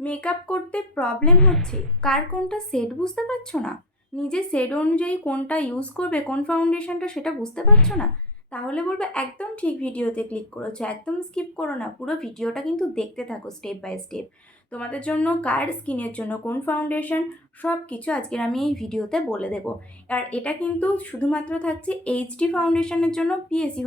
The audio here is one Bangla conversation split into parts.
মেকআপ করতে প্রবলেম হচ্ছে। কার কোনটা সেট বুঝতে পারছ না? নিজে সেট অনুযায়ী কোনটা ইউজ করবে, কোন ফাউন্ডেশনটা সেটা বুঝতে পারছ না? তাহলে বলবে একদম ঠিক ভিডিওতে ক্লিক করেছ, একদম স্কিপ করো না। পুরো ভিডিওটা কিন্তু দেখতে থাকো স্টেপ বাই স্টেপ তোমাদের জন্য, কার স্কিনের জন্য, কোন ফাউন্ডেশন সব কিছু আজকের আমি এই ভিডিওতে বলে দেবো। আর এটা কিন্তু শুধুমাত্র থাকছে এইচডি ফাউন্ডেশনের জন্য পিএসসি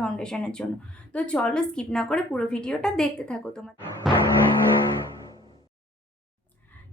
ফাউন্ডেশনের জন্য। তো চলো স্কিপ না করে পুরো ভিডিওটা দেখতে থাকো তোমার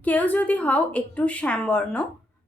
কেউ যদি হও একটু শ্যামবর্ণ,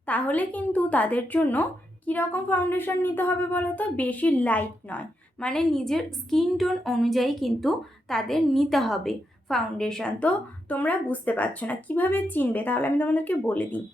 তাহলে কিন্তু তাদের জন্য কীরকম ফাউন্ডেশন নিতে হবে বলো তো বেশি লাইট নয়। মানে নিজের স্কিন টোন অনুযায়ী কিন্তু তাদের নিতে হবে ফাউন্ডেশন তো তোমরা বুঝতে পারছ না, কীভাবে চিনবে? তাহলে আমি তোমাদেরকে বলে দিই।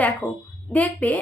দেখো, দেখবে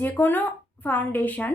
যে কোনো ফাউন্ডেশন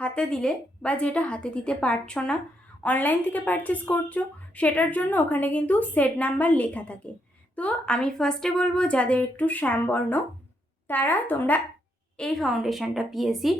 হাতে দিলে বা যেটা হাতে দিতে পারছ না অনলাইন থেকে পারচেস করছ, সেটার জন্য ওখানে কিন্তু সেট নাম্বার লেখা থাকে। তো আমি ফার্স্টে বলব যাদের একটু শ্যামবর্ণ, তারা তোমরা এই ফাউন্ডেশনটা পিএসসি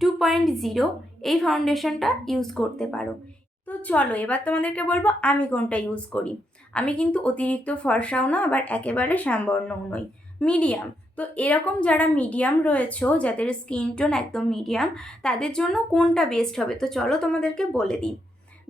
টু পয়েন্ট জিরো এই ফাউন্ডেশনটা ইউজ করতে পারো। তো চলো এবার তোমাদেরকে বলব আমি কোনটা ইউজ করি। আমি কিন্তু অতিরিক্ত ফর্সাও না, আবার একেবারে শ্যামবর্ণও নই। মিডিয়াম তো এরকম যারা মিডিয়াম রয়েছো, যাদের স্কিন টোন একদম মিডিয়াম তাদের জন্য কোনটা বেস্ট হবে? তো চলো তোমাদেরকে বলে দিই।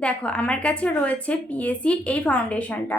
দেখো, আমার কাছে রয়েছে পিএসসির এই ফাউন্ডেশনটা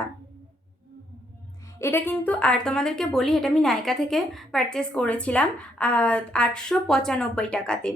এটা কিন্তু, আর তোমাদেরকে বলি, এটা আমি নায়িকা থেকে পারচেস করেছিলাম আটশো পঁচানব্বই টাকাতে।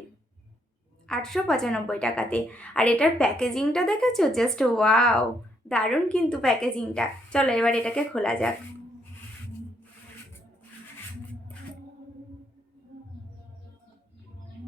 আটশো পঁচানব্বই টাকাতে। আর এটার প্যাকেজিংটা দেখেছ? জাস্ট ওয়াও দারুণ কিন্তু প্যাকেজিংটা চলো, এবার এটাকে খোলা যাক।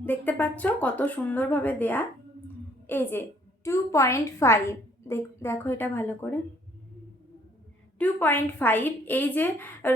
দেখতে পাচ্ছ কত সুন্দরভাবে দেয়া? এই যে টু পয়েন্ট ফাইভ দেখো এটা ভালো করে। টু পয়েন্ট ফাইভ এই যে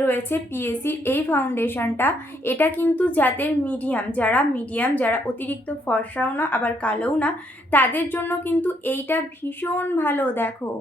রয়েছে পিএসসির এই ফাউন্ডেশনটা এটা কিন্তু যাদের মিডিয়াম যারা মিডিয়াম যারা অতিরিক্ত ফর্সাও না, আবার কালোও না, তাদের জন্য কিন্তু এইটা ভীষণ ভালো, দেখো।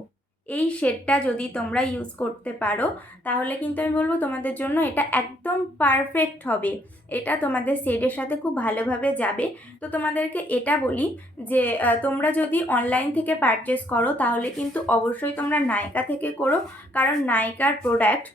এই শেডটা যদি তোমরা ইউজ করতে পারো, তাহলে কিন্তু আমি বলব তোমাদের জন্য এটা একদম পারফেক্ট হবে। এটা তোমাদের শেডের সাথে খুব ভালোভাবে যাবে। তো তোমাদেরকে এটা বলি যে তোমরা যদি অনলাইন থেকে পারচেস করো, তাহলে কিন্তু অবশ্যই তোমরা নায়িকা থেকে করো। কারণ নায়িকার প্রোডাক্ট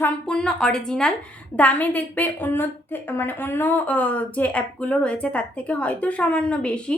সম্পূর্ণ অরিজিনাল দামে দেখবে অন্য মানে অন্য যে অ্যাপগুলো রয়েছে তার থেকে হয়তো সামান্য বেশি,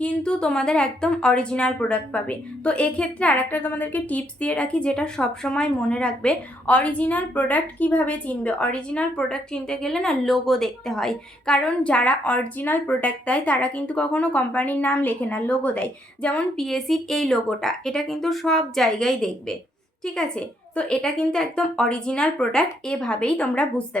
কিন্তু তোমাদের একদম অরিজিনাল প্রোডাক্ট পাবে। তো এক্ষেত্রে আরেকটা তোমাদেরকে টিপস দিয়ে রাখি, যেটা সবসময় মনে রাখবে অরিজিনাল প্রোডাক্ট কীভাবে চিনবে? অরিজিনাল প্রোডাক্ট চিনতে গেলে না লোগো দেখতে হয়। কারণ যারা অরিজিনাল প্রোডাক্ট দেয়, তারা কিন্তু কখনো কোম্পানির নাম লেখে না লোগো দেয়। যেমন পিএসির এই লোগোটা এটা কিন্তু সব জায়গায় দেখবে। ঠিক আছে? তো এটা কিন্তু একদম অরিজিনাল প্রোডাক্ট এভাবেই তোমরা বুঝতে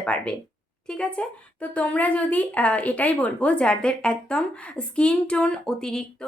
পারবে। ঠিক আছে? তো তোমরা যদি এটাই বলব, যাদের একদম স্কিন টোন অতিরিক্ত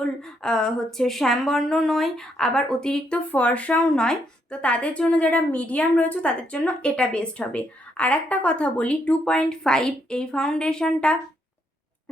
হচ্ছে শ্যামবর্ণ নয়, আবার অতিরিক্ত ফর্সাও নয়, তো তাদের জন্য যারা মিডিয়াম রয়েছে, তাদের জন্য এটা বেস্ট হবে। আর একটা কথা বলি টু পয়েন্ট ফাইভ এই ফাউন্ডেশনটা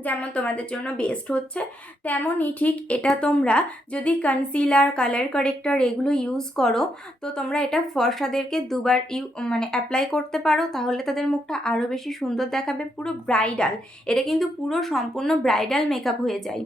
যেমন তোমাদের জন্য বেস্ট হচ্ছে, তেমনই ঠিক এটা তোমরা যদি কনসিলার কালার কারেক্টার এগুলো ইউজ করো, তো তোমরা এটা ফর্সাদেরকে দুবার ইউ মানে অ্যাপ্লাই করতে পারো, তাহলে তাদের মুখটা আরও বেশি সুন্দর দেখাবে, পুরো ব্রাইডাল এটা কিন্তু পুরো সম্পূর্ণ ব্রাইডাল মেকআপ হয়ে যায়।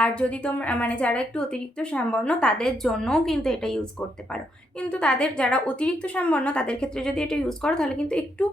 আর যদি তোমরা মানে যারা একটু অতিরিক্ত শ্যামবর্ণ তাদের জন্যও কিন্তু এটা ইউজ করতে পারো। কিন্তু তাদের, যারা অতিরিক্ত শ্যামবর্ণ তাদের ক্ষেত্রে যদি এটা ইউজ করো, তাহলে কিন্তু একটু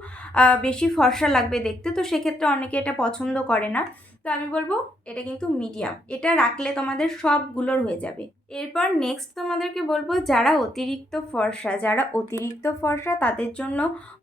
বেশি ফর্সা লাগবে দেখতে। তো সেক্ষেত্রে অনেকে এটা পছন্দ করে না। তো আমি বলব, এটা কিন্তু মিডিয়াম এটা রাখলে তোমাদের সবগুলোর হয়ে যাবে। এরপর নেক্সট তোমাদেরকে বলব, যারা অতিরিক্ত ফর্সা, যারা অতিরিক্ত ফর্সা, তাদের জন্য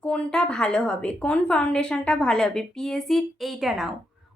কোনটা ভালো হবে? কোন ফাউন্ডেশনটা ভালো হবে? পিএসসির এইটা নাও।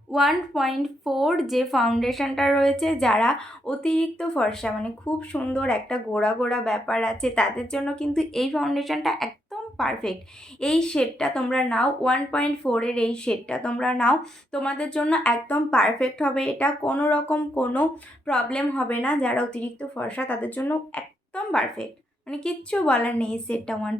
ওয়ান পয়েন্ট ফোর যে ফাউন্ডেশনটা রয়েছে, যারা অতিরিক্ত ফর্সা মানে খুব সুন্দর একটা গোড়া গোড়া ব্যাপার আছে, তাদের জন্য কিন্তু এই ফাউন্ডেশনটা একদম পারফেক্ট এই শেডটা তোমরা নাও ওয়ান পয়েন্ট ফোরের এই শেডটা তোমরা নাও, তোমাদের জন্য একদম পারফেক্ট হবে। এটা কোনো রকম কোনো প্রবলেম হবে না, যারা অতিরিক্ত ফর্সা, তাদের জন্য একদম পারফেক্ট মানে কিচ্ছু বলার নেই এই সেটটা one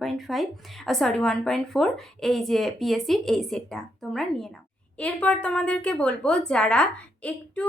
point five sorry one point four এই যে পিএসসির এই সেটটা তোমরা নিয়ে নাও। এরপর তোমাদেরকে বলব যারা একটু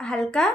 হালকা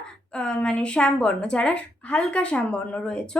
মানে শ্যামবর্ণ, যারা হালকা শ্যামবর্ণ রয়েছ,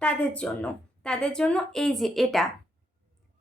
তাদের জন্য তাদের জন্য এই যে এটা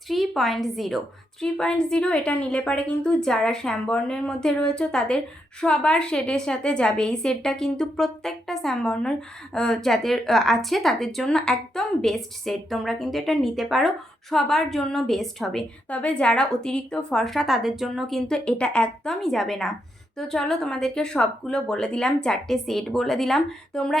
three point zero three point zero এটা নিলে পারে কিন্তু যারা শ্যামবর্ণের মধ্যে রয়েছে তাদের সবার শেডের সাথে যাবে। এই সেটটা কিন্তু প্রত্যেকটা শ্যামবর্ণের আহ, যাদের আছে তাদের জন্য একদম বেস্ট সেট তোমরা কিন্তু এটা নিতে পারো সবার জন্য বেস্ট হবে। তবে যারা অতিরিক্ত ফর্সা তাদের জন্য কিন্তু এটা একদমই যাবে না। তো চলো তোমাদেরকে সবগুলো বলে দিলাম চারটে সেট বলে দিলাম। তোমরা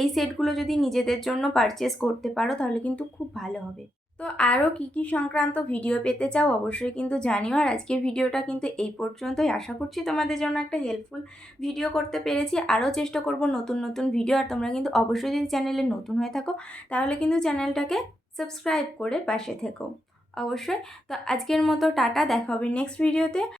এই সেটগুলো যদি নিজেদের জন্য পারচেস করতে পারো তাহলে কিন্তু খুব ভালো হবে। তো আরও কী কী সংক্রান্ত ভিডিও পেতে চাও অবশ্যই কিন্তু জানিও। আর আজকের ভিডিওটা কিন্তু এই পর্যন্তই। আশা করছি তোমাদের জন্য একটা হেল্পফুল ভিডিও করতে পেরেছি। আরও চেষ্টা করব নতুন নতুন ভিডিও। আর তোমরা কিন্তু অবশ্যই যদি চ্যানেলে নতুন হয়ে থাকো, তাহলে কিন্তু চ্যানেলটাকে সাবস্ক্রাইব করে পাশে থেকো। অবশ্যই। তো আজকের মতো টাটা। দেখা হবে নেক্সট ভিডিওতে